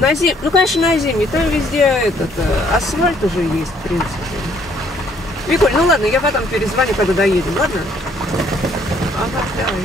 На зим... Ну, конечно, на зимний. Там везде этот э, асфальт уже есть, в принципе. Викуль, ну ладно, я потом перезвоню, когда доедем, ладно? Ага, давай.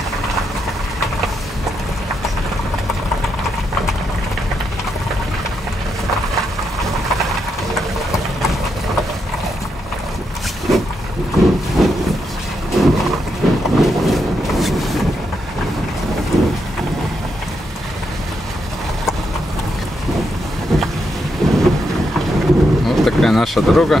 Вот такая наша дорога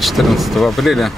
14 апреля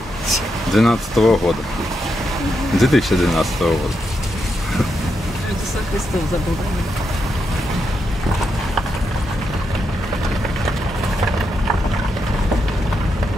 2012 года. 2012 года. Иисус Христос забыл.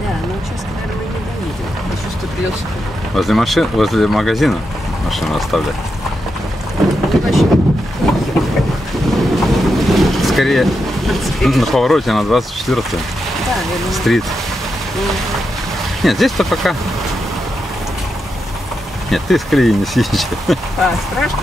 Да, на участке, наверное, не доедем. Еще что придется. Возле машин, возле магазина машину оставлять. Скорее на повороте на 24 да, стрит. Нет, здесь-то пока. Нет, ты с колеи не съедешь. А, страшно?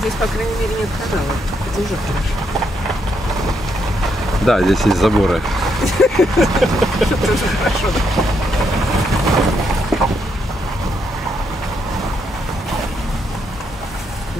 Здесь, по крайней мере, нет канала. Это уже хорошо. Да, здесь есть заборы. Это уже хорошо.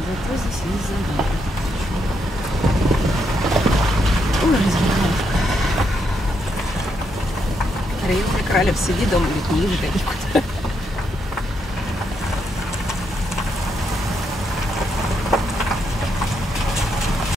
Зато здесь есть забор. Ой, развивалка. Район крали все видом, ведь ниже какие-то.